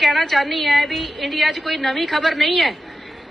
ਕਹਿਣਾ ਚਾਹਨੀ ਹੈ ਵੀ ਇੰਡੀਆ 'ਚ ਕੋਈ ਨਵੀਂ ਖਬਰ ਨਹੀਂ ਹੈ।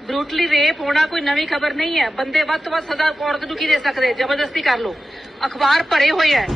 ਬਰੂਟਲੀ ਰੇਪ ਹੋਣਾ ਕੋਈ ਨਵੀਂ ਖਬਰ ਨਹੀਂ ਹੈ। ਬੰਦੇ ਵੱਧ ਤੋਂ ਵੱਧ ਸਜ਼ਾ ਔਰਤ ਨੂੰ ਕੀ ਦੇ ਸਕਦੇ? ਜ਼ਬਰਦਸਤੀ ਕਰ ਲੋ ਅਖਬਾਰ ਭਰੇ ਹੋਏ ਹੈ।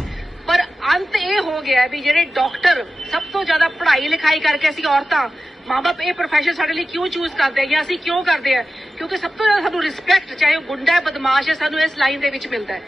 ਪਰ ਅੰਤ ਇਹ ਹੋ ਗਿਆ ਵੀ ਜਿਹੜੇ ਡਾਕਟਰ ਸਭ ਤੋਂ ਜ਼ਿਆਦਾ ਪੜ੍ਹਾਈ ਲਿਖਾਈ ਕਰਕੇ ਅਸੀਂ ਔਰਤਾਂ ਮਾਪੇ ਇਹ ਪ੍ਰੋਫੈਸ਼ਨ ਸਾਡੇ ਲਈ ਕਿਉਂ ਚੂਜ਼ ਕਰਦੇ ਆ ਜਾਂ ਅਸੀਂ ਕਿਉਂ ਕਰਦੇ ਆ? ਕਿਉਂਕਿ ਸਭ ਤੋਂ ਜ਼ਿਆਦਾ ਸਾਨੂੰ ਰਿਸਪੈਕਟ ਚਾਹੇ ਉਹ ਗੁੰਡਾ ਹੈ, ਬਦਮਾਸ਼ ਹੈ, ਸਾਨੂੰ ਇਸ ਲਾਈਨ ਦੇ ਵਿੱਚ ਮਿਲਦਾ ਹੈ।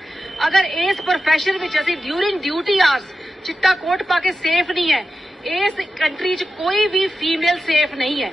ਅਗਰ ਇਸ ਪ੍ਰੋਫੈਸ਼ਨ ਵਿੱਚ ਅਸੀਂ ਡਿਊਰਿੰਗ ਡਿਊਟੀ ਆਵਰਸ ਚਿੱਟਾ ਕੋਟ ਪਾ ਕੇ ਸੇਫ ਨਹੀਂ ਹੈ। ਇਸ ਕੰਟਰੀ 'ਚ ਕੋਈ ਵੀ ਫੀਮੇਲ ਸੇਫ ਨਹੀਂ ਹੈ।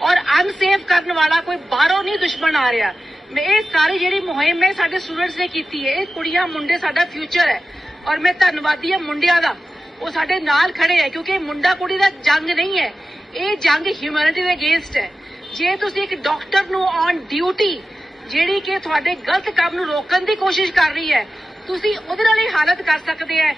ਔਰ ਅਨਸੇਫ ਕਰਨ ਵਾਲਾ ਕੋਈ ਬਾਹਰੋਂ ਨਹੀਂ ਦੁਸ਼ਮਣ ਆ ਰਿਹਾ। ਮੈਂ ਇਹ ਸਾਰੀ ਜਿਹੜੀ ਮੁਹਿੰਮ ਹੈ ਸਾਡੇ ਸਟੂਡੈਂਟਸ ਨੇ ਕੀਤੀ ਹੈ, ਇਹ ਕੁੜੀਆਂ, ਮੁੰਡੇ ਸਾਡਾ ਫਿਊਚਰ ਹੈ। ਔਰ ਮੈਂ ਧੰਨਵਾਦੀ ਹਾਂ ਮੁੰਡਿਆਂ ਦਾ। ਉਹ ਸਾਡੇ ਨਾਲ ਖੜੇ ਹੈ ਕਿਉਂਕਿ ਮੁੰਡਾ ਕੁੜੀ ਦਾ ਜੰਗ ਨਹੀਂ ਹੈ। ਇਹ ਜੰਗ ਹਿਊਮੈਨਿਟੀ ਦੇ ਅਗੇਂਸਟ ਹੈ। ਜੇ ਤੁਸੀਂ ਇੱਕ ਡਾਕਟਰ ਨੂੰ ਔਨ ਡਿਊਟੀ ਜਿਹੜੀ ਕਿ ਤੁਹਾਡੇ ਗਲਤ ਕੰਮ ਨੂੰ ਰੋਕਣ ਦੀ ਕੋਸ਼ਿਸ਼ ਕਰ ਰਹੀ ਹੈ ਤੁਸੀਂ ਉਹਦੇ ਨਾਲ ਹੀ ਹਾਲਤ ਕਰ ਸਕਦੇ ਹੈ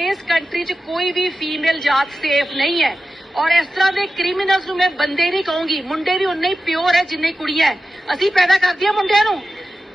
ਇਸ ਕੰਟਰੀ 'ਚ ਕੋਈ ਵੀ ਫੀਮੇਲ ਜਾਤ ਸੇਫ ਨਹੀਂ ਹੈ ਔਰ ਇਸ ਤਰ੍ਹਾਂ ਦੇ ਕ੍ਰਿਮੀਨਲਸ ਨੂੰ ਮੈਂ ਬੰਦੇ ਨਹੀਂ ਕਹੂੰਗੀ, ਮੁੰਡੇ ਵੀ ਉਨੇ ਹੀ ਪਿਓਰ ਹੈ ਜਿੰਨੇ ਕੁੜੀਆਂ ਅਸੀਂ ਪੈਦਾ ਕਰਦੀਆਂ ਮੁੰਡਿਆਂ ਨੂੰ।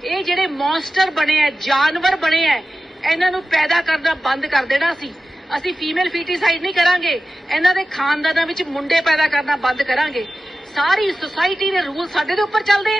ਇਹ ਜਿਹੜੇ ਮੌਨਸਟਰ ਬਣੇ ਆ ਜਾਨਵਰ ਬਣੇ ਆ ਇਹਨਾਂ ਨੂੰ ਪੈਦਾ ਕਰਨਾ ਬੰਦ ਕਰ ਦੇਣਾ ਸੀ ਅਸੀਂ ਫੀਮੇਲ ਫੀਟੀਸਾਈਡ ਨਹੀਂ ਕਰਾਂਗੇ। ਇਹਨਾਂ ਦੇ ਖਾਨਦਾਨਾਂ ਵਿੱਚ ਮੁੰਡੇ ਪੈਦਾ ਕਰਨਾ ਬੰਦ ਕਰਾਂਗੇ। ਸਾਰੀ ਸੁਸਾਇਟੀ ਦੇ ਰੂਲ ਸਾਡੇ ਦੇ ਉੱਪਰ ਚੱਲਦੇ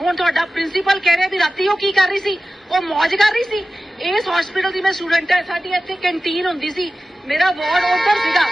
ਹੁਣ ਤੁਹਾਡਾ ਪ੍ਰਿੰਸੀਪਲ ਕਹਿ ਰਿਹਾ ਵੀ ਰਾਤੀ ਉਹ ਕੀ ਕਰ ਰਹੀ ਸੀ? ਉਹ ਮौज ਕਰ ਰਹੀ ਸੀ? ਇਸ ਹਸਪੀਟਲ ਦੀ ਮੈਂ ਸਟੂਡੈਂਟ ਹੈ, ਸਾਡੀ ਇੱਥੇ ਕੈਂਟੀਨ ਹੁੰਦੀ ਸੀ। ਮੇਰਾ ਵਾਰਡ ਉੱਧਰ ਸੀਗਾ।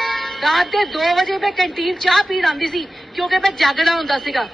ਰਾਤ ਦੇ 2 ਵਜੇ ਮੈਂ ਕੈਂਟੀਨ ਚਾਹ ਪੀਣ ਆਉਂਦੀ ਸੀ, ਕਿਉਂਕਿ ਮੈਂ ਜਾਗਣਾ ਹੁੰਦਾ ਸੀਗਾ।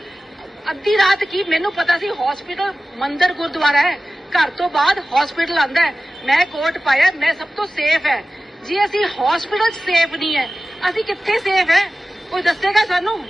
ਅੱਧੀ ਰਾਤ ਕੀ ਮੈਨੂੰ ਪਤਾ ਸੀ ਹਸਪੀਟਲ ਮੰਦਰ ਗੁਰਦੁਆਰਾ ਹੈ। ਘਰ ਤੋਂ ਬਾਅਦ ਹਸਪੀਟਲ ਆਂਦਾ ਹੈ। ਮੈਂ ਕੋਟ ਪਾਇਆ, ਮੈਂ ਸਭ ਤੋਂ ਸੇਫ ਹੈ। ਜੀ ਅਸੀਂ ਹਸਪੀਟਲ ਸੇਫ ਨਹੀਂ ਹੈ, ਅਸੀਂ ਕਿੱਥੇ ਸੇਫ ਹੈ? ਕੋਈ ਦੱਸੇਗਾ ਸਾਨੂੰ?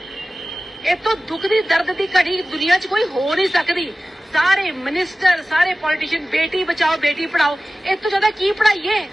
ਇਹ ਤੋਂ ਦੁੱਖ ਦੀ ਦਰਦ ਦੀ ਘੜੀ ਦੁਨੀਆ 'ਚ ਕੋਈ ਹੋ ਨਹੀਂ ਸਕਦੀ। ਸਾਰੇ ਮਿਨਿਸਟਰ ਸਾਰੇ ਪੋਲੀਟੀਸ਼ੀਅਨ ਬੇਟੀ ਬਚਾਓ, ਬੇਟੀ ਪੜਾਓ ਇਸ ਤੋਂ ਜ਼ਿਆਦਾ ਕੀ ਪੜਾਈਏ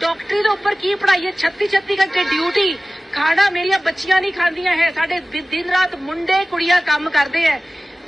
ਡਾਕਟਰੀ ਦੇ ਉੱਪਰ ਕੀ ਪੜਾਈਏ 36 36 ਘੰਟੇ ਡਿਊਟੀ ਖਾਣਾ ਮੇਰੀਆਂ ਬੱਚੀਆਂ ਨਹੀਂ ਖਾਂਦੀਆਂ ਹੈ। ਸਾਡੇ ਦਿਨ ਰਾਤ ਮੁੰਡੇ, ਕੁੜੀਆਂ ਕੰਮ ਕਰਦੇ ਐ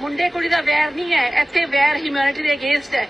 ਮੁੰਡੇ, ਕੁੜੀ ਦਾ ਵੈਰ ਨਹੀਂ ਹੈ। ਇੱਥੇ ਵੈਰ ਹਿਊਮੈਨਿਟੀ ਦੇ ਅਗੇਂਸਟ ਹੈ।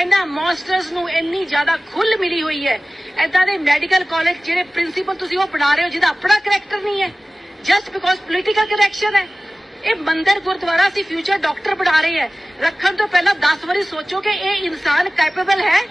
ਇਹਨਾਂ ਮੌਨਸਟਰਸ ਨੂੰ ਇੰਨੀ ਜ਼ਿਆਦਾ ਖੁੱਲ ਮਿਲੀ ਹੋਈ ਹੈ। ਐਦਾਂ ਦੇ ਮੈਡੀਕਲ ਕਾਲਜ ਜਿਹੜੇ ਪ੍ਰਿੰਸੀਪਲ ਤੁਸੀਂ ਉਹ ਬਣਾ ਰਹੇ ਹੋ, ਜਿਹਦਾ ਆਪਣਾ ਕਰੈਕਟਰ ਨਹੀਂ ਹੈ। ਜਸਟ ਬਿਕੋਜ਼ ਪੋਲੀਟੀਕਲ ਕਰੈਕਸ਼ਨ ਹੈ। ਇਹ ਮੰਦਰ ਗੁਰਦੁਆਰਾ ਅਸੀਂ ਫਿਊਚਰ ਡਾਕਟਰ ਬਣਾ ਰਹੇ ਹੈ। ਰੱਖਣ ਤੋਂ ਪਹਿਲਾਂ 10 ਵਾਰੀ ਸੋਚੋ ਕਿ ਇਹ ਇਨਸਾਨ ਕੈਪੇਬਲ ਹੈ।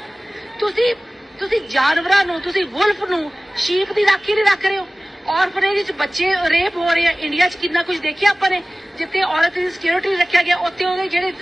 ਤੁਸੀਂ ਤੁਸੀਂ ਜਾਨਵਰਾਂ ਨੂੰ, ਤੁਸੀਂ ਵੁਲਫ ਨੂੰ ਸ਼ੀਪ ਦੀ ਰਾਖੀ ਨਹੀਂ ਰੱਖ ਰਹੇ ਹੋ। ਔਰਫਨੇਜ ਵਿੱਚ ਬੱਚੇ ਰੇਪ ਹੋ ਰਹੇ ਆ। ਇੰਡੀਆ 'ਚ ਕਿੰਨਾ ਕੁਝ ਦੇਖਿਆ ਆਪਾਂ ਨੇ, ਜਿੱਥੇ ਔਰਤ ਦੀ ਸਿਕਿਉਰਿਟੀ ਰੱਖਿਆ ਗਿਆ, ਉੱਥੇ ਉਹਦੇ ਜਿਹੜੇ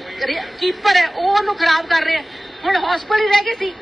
ਕੀਪਰ ਹੈ, ਉਹ ਉਹਨੂੰ ਖਰਾਬ ਕਰ ਰਹੇ ਆ। ਹੁਣ ਹਸਪੀਟਲ ਹੀ ਰਹਿ ਗਏ ਸੀ।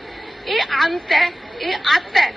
ਇਹ ਅੰਤ ਹੈ, ਇਹ ਅੱਤ ਹੈ।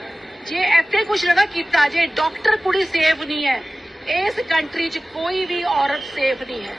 ਜੇ ਇੱਥੇ ਕੁਝ ਨਾ ਕੀਤਾ, ਜੇ ਡਾਕਟਰ ਕੁੜੀ ਸੇਫ ਨਹੀਂ ਹੈ ਇਸ ਕੰਟਰੀ 'ਚ ਕੋਈ ਵੀ ਔਰਤ ਸੇਫ ਨਹੀਂ ਹੈ।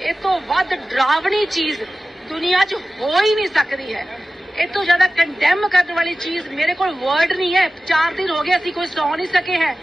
ਇਹ ਤੋਂ ਵੱਧ ਡਰਾਵਣੀ ਚੀਜ਼ ਦੁਨੀਆ 'ਚ ਹੋ ਹੀ ਨਹੀਂ ਸਕਦੀ ਹੈ। ਇਹ ਤੋਂ ਜ਼ਿਆਦਾ ਕੰਡੈਮ ਕਰਨ ਵਾਲੀ ਚੀਜ਼ ਮੇਰੇ ਕੋਲ ਵਰਡ ਨਹੀਂ ਹੈ। 4 ਦਿਨ ਹੋ ਗਏ ਅਸੀਂ ਕੋਈ ਸੌ ਨਹੀਂ ਸਕੇ ਹੈ।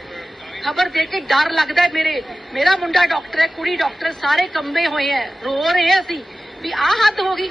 ਖਬਰ ਦੇਖ ਕੇ ਡਰ ਲੱਗਦਾ ਹੈ ਮੇਰੇ। ਮੇਰਾ ਮੁੰਡਾ ਡਾਕਟਰ ਹੈ, ਕੁੜੀ ਡਾਕਟਰ ਸਾਰੇ ਕੰਬੇ ਹੋਏ ਹੈ। ਰੋ ਰਹੇ ਹਾਂ ਅਸੀਂ ਵੀ ਆਹ ਹੱਦ ਹੋ ਗਈ।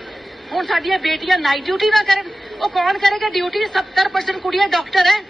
ਹੁਣ ਸਾਡੀਆਂ ਬੇਟੀਆਂ ਨਾਈਟ ਡਿਊਟੀ ਨਾ ਕਰਨ। ਉਹ ਕੌਣ ਕਰੇਗਾ ਡਿਊਟੀ 70% ਕੁੜੀਆਂ ਡਾਕਟਰ ਹੈ।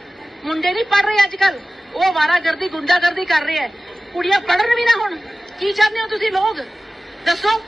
ਮੁੰਡੇ ਨਹੀਂ ਪੜ ਰਹੇ ਅੱਜ ਕੱਲ ਉਹ ਆਵਾਰਾਗਰਦੀ, ਗੁੰਡਾਗਰਦੀ ਕਰ ਰਿਹਾ ਹੈ। ਕੁੜੀਆਂ ਪੜਨ ਵੀ ਨਾ ਹੁਣ। ਕੀ ਚਾਹੁੰਦੇ ਹੋ ਤੁਸੀਂ ਲੋਕ? ਦੱਸੋ।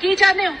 ਕੀ ਚਾਹੁੰਦੇ ਹੋ?